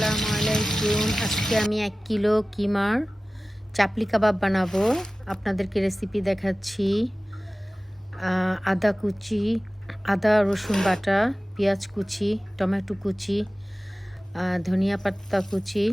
আসসালামু আলাইকুম। আজকে আমি এক কিলো কিমার চাপলি কাবাব বানাবো। আপনাদেরকে রেসিপি দেখাচ্ছি। আদা কুচি, আদা, রসুন বাটা, পেঁয়াজ কুচি, টমেটো কুচি ধনিয়া পাতা কুচি,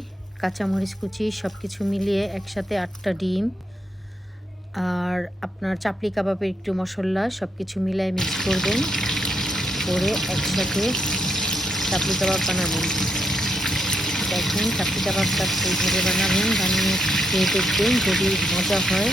কাঁচামরিচ কুচি সব কিছু মিলিয়ে একসাথে আটটা ডিম। আর আপনার চাপলি কাবাবের একটু মশলা সব কিছু মিলিয়ে মিক্স করবেন। করে একসাথে চাপলি কাবাব বানাবেন। দেখেন চাপলি কাবাবটা এইভাবে বানাবেন, বানিয়ে খেয়ে দেখবেন যদি মজা হয়।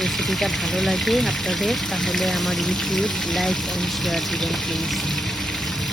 রেসিপিটা ভালো লাগে আপনাদের, তাহলে আমার ইউটিউব লাইক অ্যান্ড শেয়ার দিবেন প্লিজ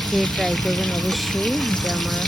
খেয়ে ট্রাই করবেন অবশ্যই যে আমার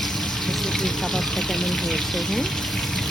রেসিপির কাবাবটা কেমন হয়েছে হ্যাঁ?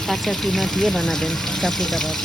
কাঁচা কিমা দিয়ে বানাবেন চাপলি কাবাব।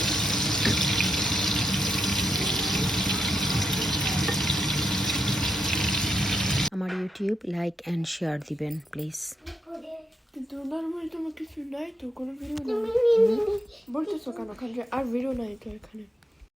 আমার ইউটিউব লাইক অ্যান্ড শেয়ার দিবেন please Dolar muito muito night, eu quero ver o night. Bora tocar no canal, a ver o night.